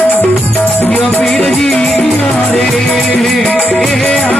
यो जी जी रे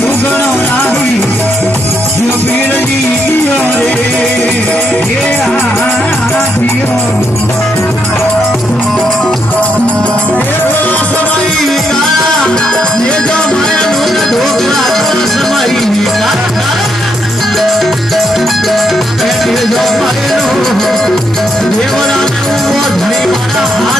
Nunca.